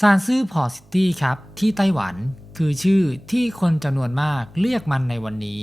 ซานซื่อพอร์ตซิตี้ครับ ที่ไต้หวันคือชื่อที่คนจำนวนมากเรียกมันในวันนี้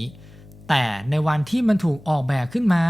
แต่ในวันที่มันถูกออกแบบขึ้นมา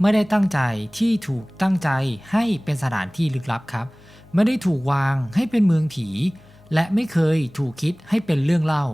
ไม่ได้ตั้งใจที่ถูกตั้งใจให้เป็นสถานที่ลึกลับครับ ไม่ได้ถูกวางให้เป็นเมืองผี และไม่เคยถูกคิดให้เป็นเรื่องเล่า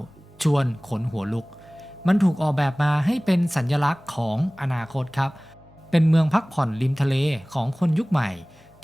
ชวนขนหัวลุก มันถูกออกแบบมาให้เป็นสัญลักษณ์ของอนาคตครับ เป็นเมืองพักผ่อนริมทะเลของคนยุคใหม่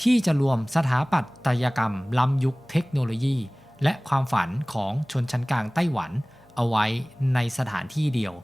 ที่จะรวมสถาปัตยกรรม ล้ำยุคเทคโนโลยี และความฝันของชนชั้นกลางไต้หวัน เอาไว้ในสถานที่เดียว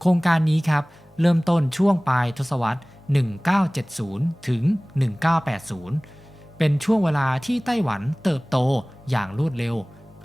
โครงการนี้ครับ เริ่มต้นช่วงปลายทศวรรษ 1970 ถึง 1980 เป็นช่วงเวลาที่ไต้หวันเติบโตอย่างรวดเร็ว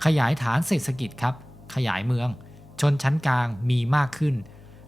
ขยายฐานเศรษฐกิจครับ ขยายเมือง ชนชั้นกลางมีมากขึ้น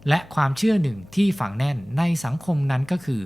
และความเชื่อหนึ่งที่ฝังแน่นในสังคมนั้นก็คือ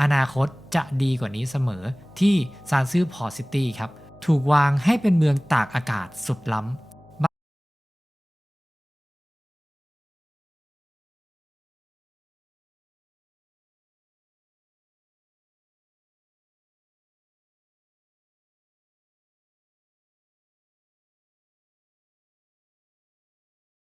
อนาคตจะดีกว่านี้เสมอที่ซานซื่อพอร์ตซิตี้ครับ ถูกวางให้เป็นเมืองตากอากาศสุดล้ำ